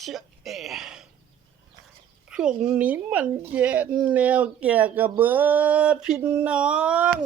เชื่อช่วงนี้มันแย่แนวแก่กับเบิร์ดพี่น้อง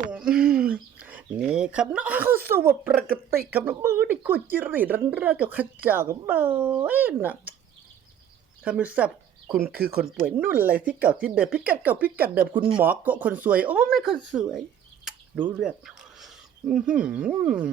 นี่ครับน้องเขาสู่บทปกติครับน้องมือนี่กูจิริรันเร่อกับข้าเจ้ากับเบิร์ดนะถ้าไม่ทราบคุณคือคนป่วยนุ่นอะไรที่เก่าที่เดิมพิกัดเก่าพิกัดเดิมคุณหมอก็คนสวย โอ้ไม่คนสวย ดูเรื่องอือหือ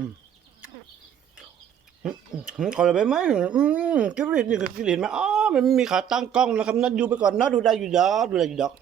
ขอเลยไปไหมอืมกิริตนี่คือกิริตไหมอ๋อมันมีขาตั้งกล้องนะครับนั่นอยู่ไปก่อนนะดูได้อยู่ดอกดูได้อยู่ดอก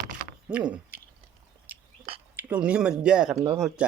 อืมช่วงนี้มันแย่ครับนะเข้าใจ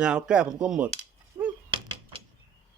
ยาวแก้ผมก็หมด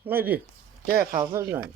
ไม่ดิแก้ข่าวสักหน่อย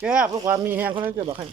แก้เพื่อความมีแหงเขานั้นจะบอกให้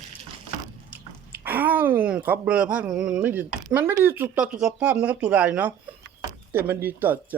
ขอเบลอภาพมันไม่ดีมันไม่ดีต่อสุขภาพนะครับตุรายเนาะแต่มันดีต่อใจ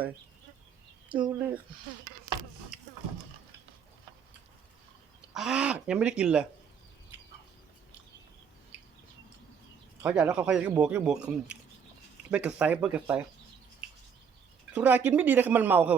ดูเลย อ่ายังไม่ได้กินเลยเขาอยากแล้วเขาเขาอยากจะบวกจะบวกไปกระไซไปกระไซสุรากินไม่ดีนะครับมันเมาครับ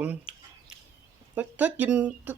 ถ้าถ้ากินถ้า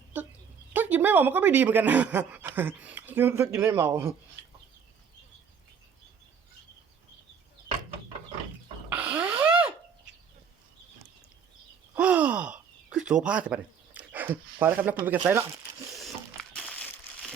ถ้ากินไม่เมามันก็ไม่ดีเหมือนกันนะถ้ากินไม่เมาคือโซฟาแต่ปะเนี่ยพอแล้วครับนักไปกระไซแล้ว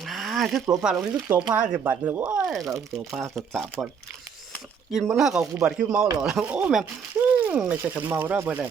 อ่าคือตัวผ้าเราคือตัวผ้าสิบัตรเลยโว้ยเราตัวผ้าสัตว์สามคนกินมันหน้าของกูบัตรคือเมาหรอแล้วโอ้แม่ไม่ใช่คำเมาแล้วบ่ได้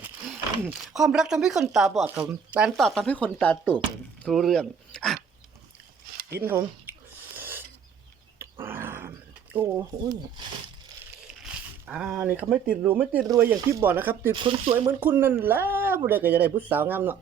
ความรักทำให้คนตาบอดครับการตอบทำให้คนตาตุกรู้เรื่องอะกินผมโอ้โหอ่านี่เขาไม่ติดรูไม่ติดรวยอย่างที่บอกนะครับ ติดคนสวยเหมือนคุณนั่นแหละผู้ใดก็จะได้ผู้สาวงามเนาะ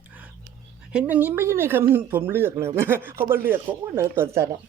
เห็นอย่างนี้ไม่ใช่เลยครับผมเลือกเลยเขามาเลือกผมว่าเนอตัวจัดอะ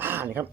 อ่านี่ครับ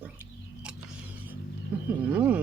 อื้อหือ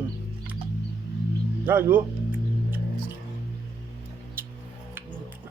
ได้อยู่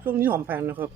ช่วงนี้หอมแพงนะครับ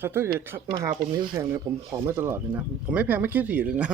ถ้าถ้าเกิดมาหาผมนี่แพงเลยผมหอไม่ตลอดเลยนะ ผมไม่แพงไม่คิดสีเลยนะ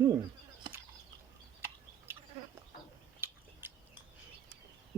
อืม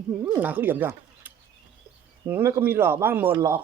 หือหนาเขาเหลี่ยมจ้ะ มมันก็มีหลอกบ้างหมดหลอก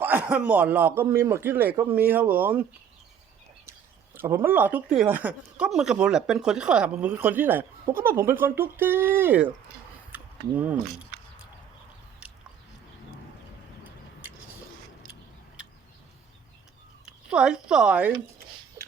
หมดหลอกก็มีหมดกิเลสก็มีครับผมแต่ผมมันหลอกทุกที่ครับก็เหมือนกับผมแหละเป็นคนที่เขาถามผมเป็นคนที่ไหนผมก็บอกผมเป็นคนทุกที่ อืมสายสาย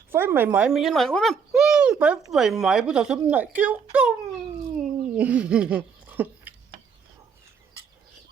ไฟใหม่ๆมีหน่อยว่าแบบอืมไฟใหม่ๆผู้สาวสมัยกิ้วกุ้ม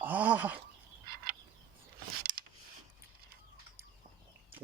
อ่า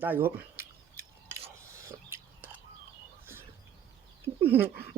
ได้ยู่ครับ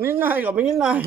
นี่นายกับไม่นี่นาย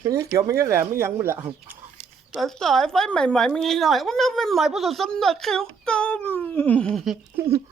ไม่นี่เขียวไม่นี่แหลมไม่ยังไม่ละแต่สายไฟใหม่ๆไม่นี่หน่อยว่าไม่ไม่ใหม่ผสมสำนักเขียวต้ม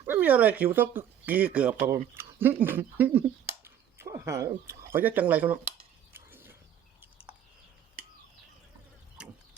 ไม่มีอะไรเขียวเท่ากีเกือบครับผมขอจะจังไรครับน้อง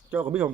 เจ้ากับพี่ชม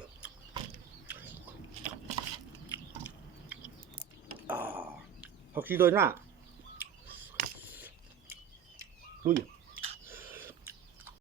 ผักชีโรยหน้าดูดิ